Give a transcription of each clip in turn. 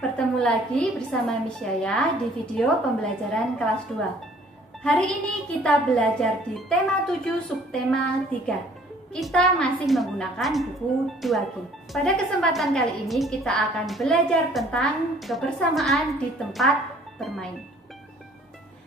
bertemu lagi bersama Misyaya di video pembelajaran kelas 2 Hari ini kita belajar di tema 7 subtema 3 Kita masih menggunakan buku 2G Pada kesempatan kali ini kita akan belajar tentang kebersamaan di tempat bermain.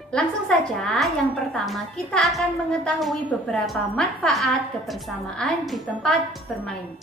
Langsung saja, yang pertama kita akan mengetahui beberapa manfaat kebersamaan di tempat bermain.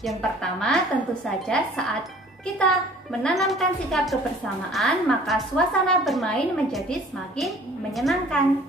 Yang pertama, tentu saja saat kita menanamkan sikap kebersamaan, maka suasana bermain menjadi semakin menyenangkan.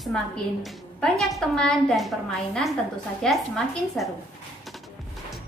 Semakin banyak teman dan permainan tentu saja semakin seru.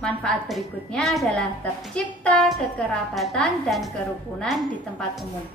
Manfaat berikutnya adalah tercipta kekerabatan dan kerukunan di tempat umum.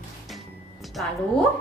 Lalu,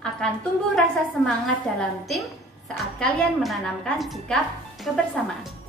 akan tumbuh rasa semangat dalam tim saat kalian menanamkan sikap kebersamaan.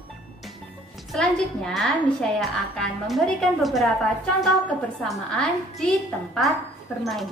Selanjutnya, Misyaya akan memberikan beberapa contoh kebersamaan di tempat bermain.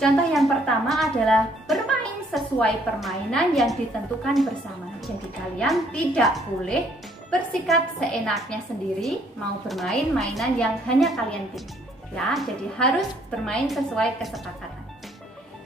Contoh yang pertama adalah bermain sesuai permainan yang ditentukan bersama. Jadi kalian tidak boleh bersikap seenaknya sendiri mau bermain mainan yang hanya kalian pilih. Ya, jadi harus bermain sesuai kesepakatan.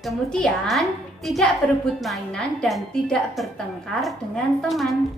Kemudian, tidak berebut mainan dan tidak bertengkar dengan teman.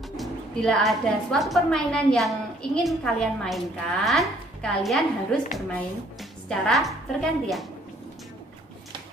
Bila ada suatu permainan yang ingin kalian mainkan, kalian harus bermain secara bergantian.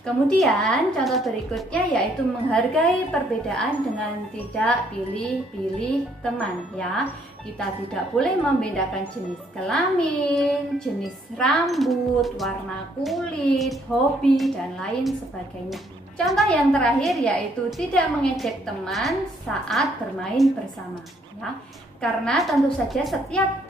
Kemudian contoh berikutnya yaitu menghargai perbedaan dengan tidak pilih-pilih teman ya. Kita tidak boleh membedakan jenis kelamin, jenis rambut, warna kulit, hobi dan lain sebagainya. Contoh yang terakhir yaitu tidak mengejek teman saat bermain bersama ya. Karena tentu saja setiap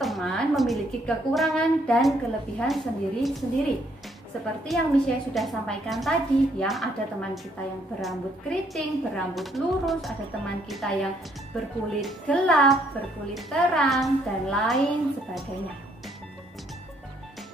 teman memiliki kekurangan dan kelebihan sendiri-sendiri. Seperti yang Michelle sudah sampaikan tadi, ya ada teman kita yang berambut keriting, berambut lurus, ada teman kita yang berkulit gelap, berkulit terang, dan lain sebagainya.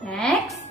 Next,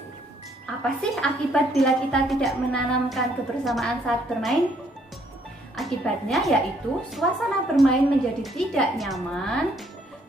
apa sih akibat bila kita tidak menanamkan kebersamaan saat bermain? Akibatnya yaitu suasana bermain menjadi tidak nyaman,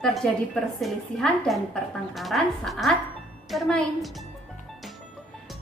terjadi perselisihan dan pertengkaran saat bermain.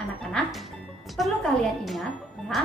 Anak-anak, perlu kalian ingat ya,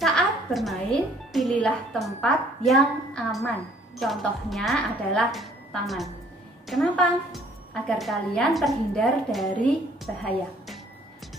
saat bermain pilihlah tempat yang aman. Contohnya adalah taman. Kenapa? Agar kalian terhindar dari bahaya.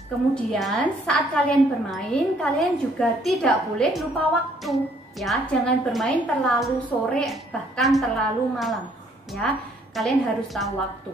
Kemudian saat kalian bermain, kalian juga tidak boleh lupa waktu. Ya, jangan bermain terlalu sore bahkan terlalu malam. Ya, kalian harus tahu waktu.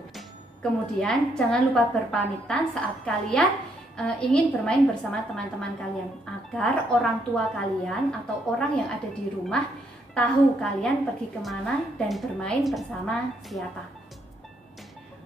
Kemudian jangan lupa berpamitan saat kalian uh, ingin bermain bersama teman-teman kalian agar orang tua kalian atau orang yang ada di rumah tahu kalian pergi ke mana dan bermain bersama siapa.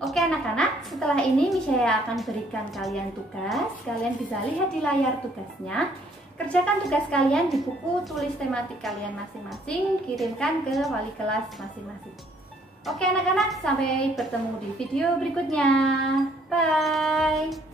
Oke anak-anak, setelah ini Misyaya akan berikan kalian tugas. Kalian bisa lihat di layar tugasnya. Kerjakan tugas kalian di buku tulis tematik kalian masing-masing, kirimkan ke wali kelas masing-masing. Oke anak-anak, sampai bertemu di video berikutnya. Bye!